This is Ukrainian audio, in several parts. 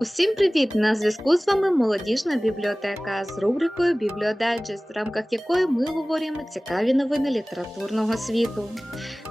Усім привіт! На зв'язку з вами молодіжна бібліотека з рубрикою Бібліодайджест, в рамках якої ми говоримо цікаві новини літературного світу.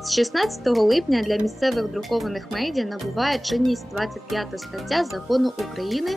З 16 липня для місцевих друкованих медіа набуває чинність 25 стаття закону України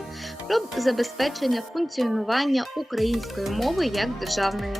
про забезпечення функціонування української мови як державної,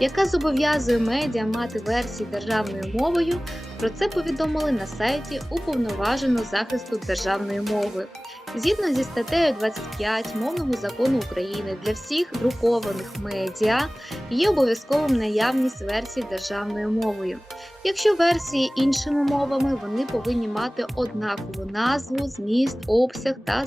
яка зобов'язує медіа мати версії державною мовою. Про це повідомили на сайті Уповноваженого захисту державної мови. Згідно зі статтею 25 мовного закону України для всіх друкованих медіа є обов'язковим наявність версій державною мовою. Якщо версії іншими мовами, вони повинні мати однакову назву, зміст, обсяг та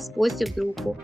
спосіб друку,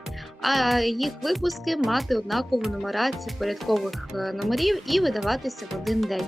а їх випуски мати однакову нумерацію порядкових е, номерів і видаватися в один день.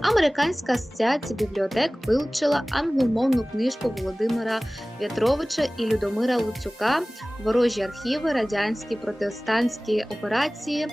Американська асоціація бібліотек вилучила англомовну книжку Володимира В'ятровича і Людомира Луцюка Ворожі архіви, радянські протестантські операції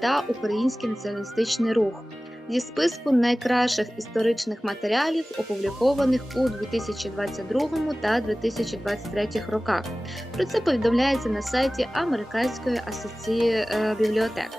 та Український націоналістичний рух зі списку найкращих історичних матеріалів, опублікованих у 2022 та 2023 роках. Про це повідомляється на сайті Американської асоціації е, бібліотек.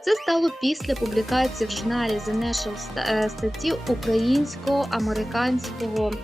Це стало після публікації в журналі The National е, статті українсько-американського е,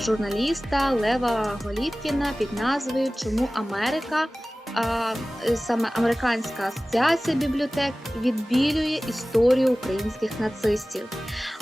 журналіста Лева Голіткіна під назвою Чому Америка? Е, Саме Американська асоціація бібліотек відбілює історію українських нацистів.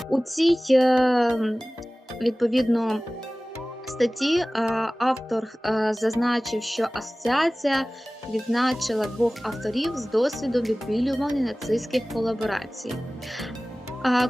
У цій е, відповідно статті е, автор зазначив, що асоціація відзначила двох авторів з досвідом відбілювання нацистських колаборацій.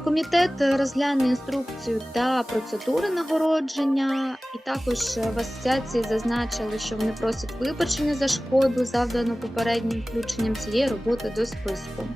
Комітет розгляне інструкцію та процедури нагородження, і також в асоціації зазначили, що вони просять вибачення за шкоду, завдану попереднім включенням цієї роботи до списку.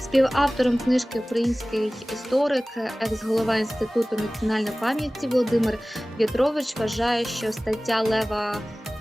Співавтором книжки український історик, екс-голова Інституту національної пам'яті Володимир В'ятрович вважає, що стаття Лева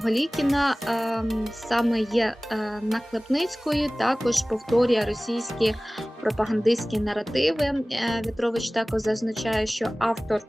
Голікіна ем, саме є е, наклепницькою, також повторює російські пропагандистські наративи. Е, В'ятрович також зазначає, що автор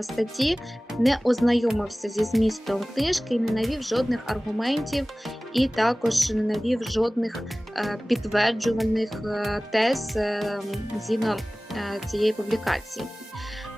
статті не ознайомився зі змістом книжки і не навів жодних аргументів, і також не навів жодних е, підтверджувальних тез е, згідно цієї публікації.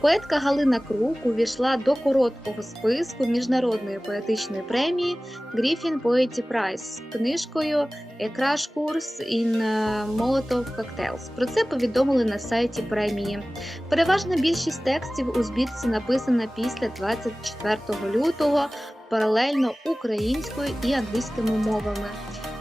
Поетка Галина Крук увійшла до короткого списку міжнародної поетичної премії Griffin Poetry Prize з книжкою Crash Course in е, Molotov Cocktails. Про це повідомили на сайті премії. Переважна більшість текстів у збірці написана після 24 лютого паралельно українською і англійськими мовами.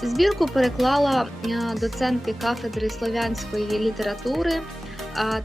Збірку переклала е, доцентки кафедри слов'янської літератури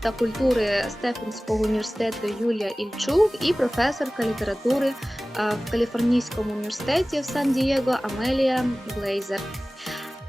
та культури Стефанського університету Юлія Ільчук і професорка літератури в Каліфорнійському університеті в Сан-Дієго Амелія Глейзер.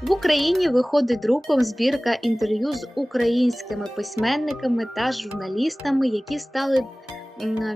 В Україні виходить друком збірка інтерв'ю з українськими письменниками та журналістами, які стали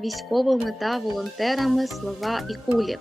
військовими та волонтерами слова і кулі.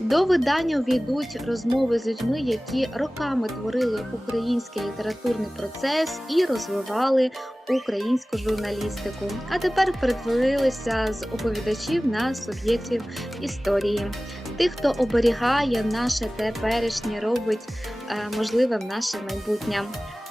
До видання увійдуть розмови з людьми, які роками творили український літературний процес і розвивали українську журналістику, а тепер перетворилися з оповідачів на суб'єктів історії. Тих, хто оберігає наше теперішнє, робить е, можливим наше майбутнє.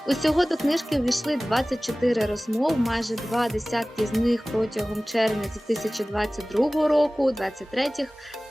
Усього до книжки ввійшли 24 розмов, майже два десятки з них протягом червня 2022 року, 23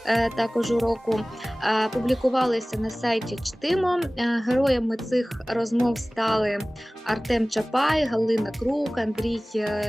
е, також року. Е, Публікувалися на сайті Чтимо. Е, Героями цих розмов стали Артем Чапай, Галина Крук, Андрій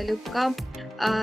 Любка,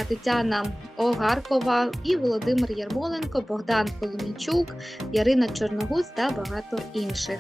Тетяна Огаркова і Володимир Ярмоленко, Богдан Коломійчук, Ярина Чорногуз та багато інших.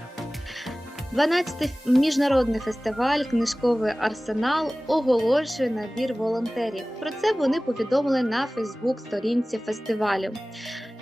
12-й міжнародний фестиваль Книжковий арсенал оголошує набір волонтерів. Про це вони повідомили на Фейсбук-сторінці фестивалю.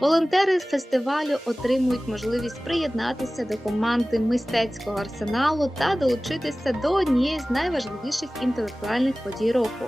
Волонтери фестивалю отримують можливість приєднатися до команди мистецького арсеналу та долучитися до однієї з найважливіших інтелектуальних подій року.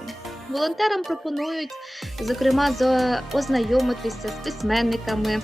Волонтерам пропонують, зокрема, ознайомитися з письменниками,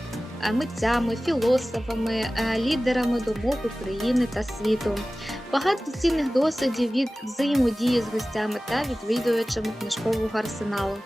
митцями, філософами, е, лідерами думок України та світу. Багато цінних досвідів від взаємодії з гостями та відвідувачами книжкового арсеналу.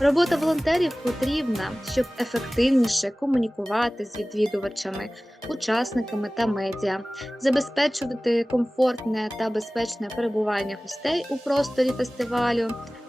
Робота волонтерів потрібна, щоб ефективніше комунікувати з відвідувачами, учасниками та медіа, забезпечувати комфортне та безпечне перебування гостей у просторі фестивалю,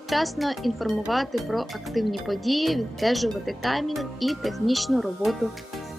вчасно інформувати про активні події, відстежувати таймінг і технічну роботу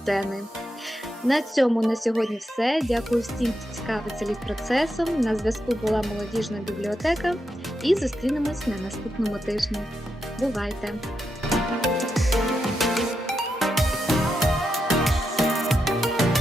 сцени. На цьому на сьогодні все. Дякую всім, хто цікавиться літ-процесом. На зв'язку була молодіжна бібліотека і зустрінемось на наступному тижні. Бувайте!